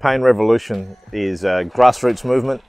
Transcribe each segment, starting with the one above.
Pain Revolution is a grassroots movement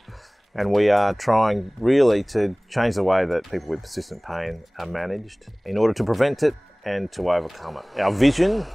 and we are trying really to change the way that people with persistent pain are managed in order to prevent it and to overcome it. Our vision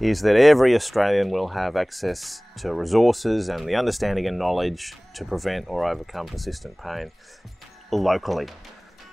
is that every Australian will have access to resources and the understanding and knowledge to prevent or overcome persistent pain locally.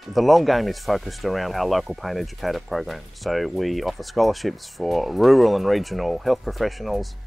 The long game is focused around our local pain educator program. So we offer scholarships for rural and regional health professionals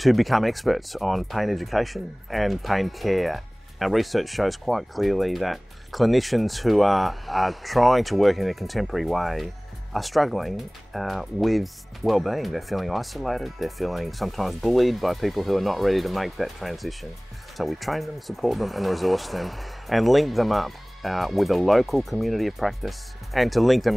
to become experts on pain education and pain care. Our research shows quite clearly that clinicians who are, are trying to work in a contemporary way are struggling uh, with well-being. They're feeling isolated, they're feeling sometimes bullied by people who are not ready to make that transition. So we train them, support them and resource them and link them up uh, with a local community of practice and to link them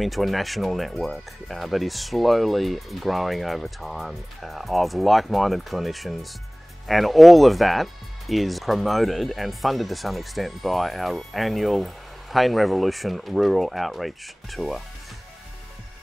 into a national network uh, that is slowly growing over time uh, of like-minded clinicians and all of that is promoted and funded to some extent by our annual Pain Revolution Rural Outreach Tour.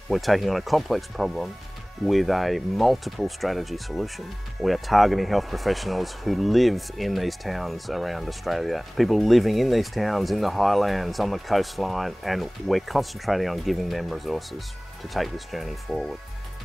We're taking on a complex problem with a multiple strategy solution. We are targeting health professionals who live in these towns around Australia, people living in these towns in the highlands, on the coastline, and we're concentrating on giving them resources to take this journey forward.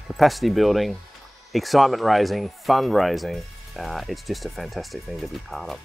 Capacity building, excitement raising, fundraising, uh, it's just a fantastic thing to be part of.